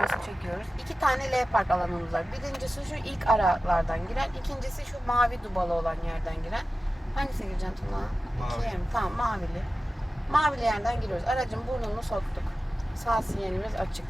videosu çekiyoruz. İki tane L park alanımız var. Birincisi şu ilk aralardan giren, ikincisi şu mavi dubalı olan yerden giren. Hangisi gireceksin Tuna? İkiye mi? Tamam mavili. Mavili yerden giriyoruz. Aracın burnunu soktuk. Sağ sinyalimiz açık.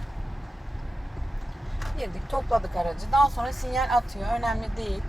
Girdik, topladık aracı. Daha sonra sinyal atıyor. Önemli değil.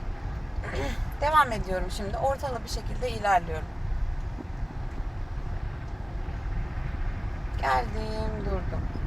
Devam ediyorum şimdi. Ortalı bir şekilde ilerliyorum. Geldim, durdum.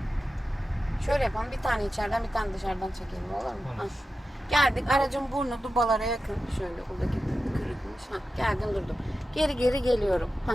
Şöyle yapalım. Bir tane içeriden, bir tane dışarıdan çekelim olur mu? Olur. Geldik. Aracın burnu dubalara yakın. Şöyle oradaki kırıkmış. Ha. Geldim, durdum. Geri geri geliyorum. Ha.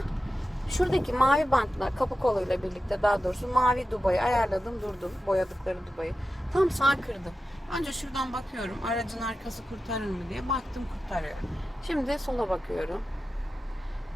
Şuradaki mavi bantla, kapı koluyla birlikte daha doğrusu mavi dubayı ayarladım, durdum. Boyadıkları dubayı. Tam sağ kırdım. Önce şuradan bakıyorum. Aracın arkası kurtarır mı diye. Baktım kurtarıyor. Şimdi sola bakıyorum.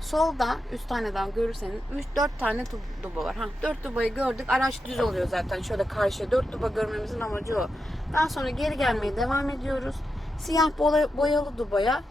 Solda üst taneden görürseniz 3-4 tane du- duba var. Ha, 4 dubayı gördük. Araç düz oluyor zaten. Şöyle karşıya 4 duba görmemizin amacı o. Daha sonra geri gelmeye devam ediyoruz. Siyah boya- boyalı dubaya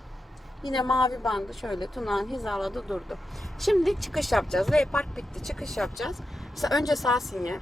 yine mavi bandı şöyle Tunağan hizaladı durdu. Şimdi çıkış yapacağız. L park bitti. Çıkış yapacağız. Mesela önce sağ sinyal.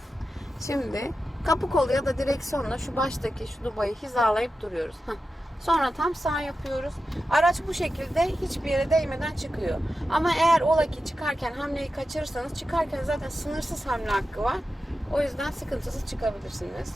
Şimdi kapı kolu ya da direksiyonla şu baştaki şu dubayı hizalayıp duruyoruz. Hah. Sonra tam sağ yapıyoruz. Araç bu şekilde hiçbir yere değmeden çıkıyor. Ama eğer ola ki çıkarken hamleyi kaçırırsanız çıkarken zaten sınırsız hamle hakkı var. O yüzden sıkıntısız çıkabilirsiniz.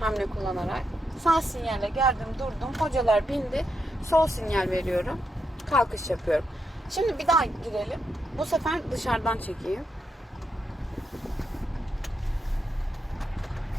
Hamle kullanarak. Sağ sinyalle geldim durdum. Hocalar bindi. Sol sinyal veriyorum. Kalkış yapıyorum. Şimdi bir daha girelim. Bu sefer dışarıdan çekeyim.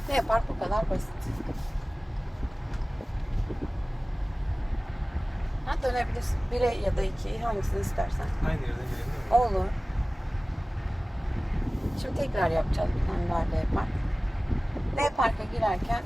Ne yapar bu kadar basit. Ha dönebilirsin. Bire ya da iki hangisini istersen. Aynı yerden girelim? Olur. Şimdi tekrar yapacağız bir tane daha park. L parka girerken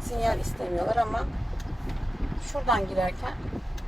sinyal istemiyorlar ama şuradan girerken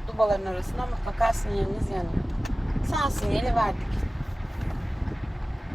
dubaların arasında mutlaka sinyaliniz yanıyor. Sağ sinyali verdik.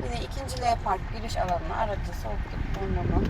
Yine ikinci L park giriş alanına aracı soktuk. Ondan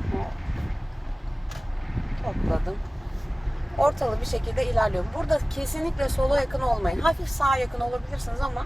topladım. Ortalı bir şekilde ilerliyorum. Burada kesinlikle sola yakın olmayın. Hafif sağa yakın olabilirsiniz ama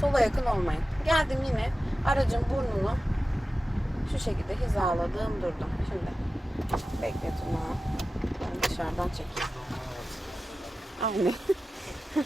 sola yakın olmayın. Geldim yine aracın burnunu şu şekilde hizaladım durdum. Şimdi onu. Ben dışarıdan çekeyim. Aynen.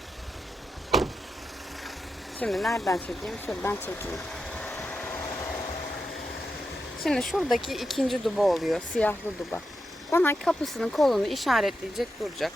Şimdi nereden çekeyim? Şuradan çekeyim. Şimdi şuradaki ikinci duba oluyor. Siyahlı duba. Bana kapısının kolunu işaretleyecek duracak.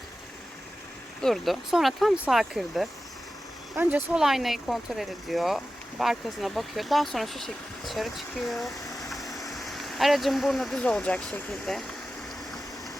Durdu. Sonra tam sağ kırdı. Önce sol aynayı kontrol ediyor. Arkasına bakıyor. Daha sonra şu şekilde dışarı çıkıyor. Aracın burnu düz olacak şekilde.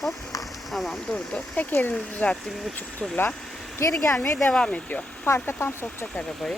Hop. Tamam durdu. Tekerini düzeltti bir buçuk turla. Geri gelmeye devam ediyor. Parka tam sokacak arabayı.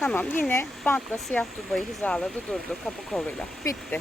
Tamam yine bantla siyah dubayı hizaladı durdu kapı koluyla. Bitti.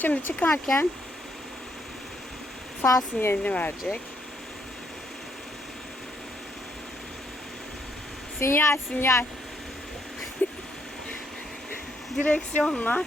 Şimdi çıkarken sağ sinyalini verecek. Sinyal sinyal. Direksiyonla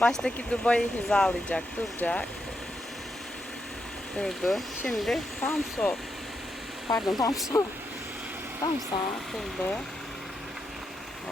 baştaki dubayı hizalayacak, duracak. Durdu. Şimdi tam sol. Pardon tam sol. Tam sağ durdu.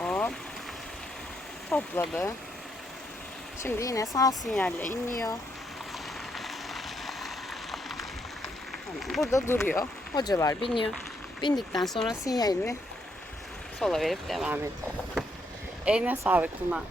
Hop. Topladı. Şimdi yine sağ sinyalle iniyor. Burada duruyor. Hocalar biniyor. Bindikten sonra sinyalini sola verip devam ediyor. Eline sağlık Tuna.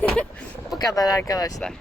Bu kadar arkadaşlar.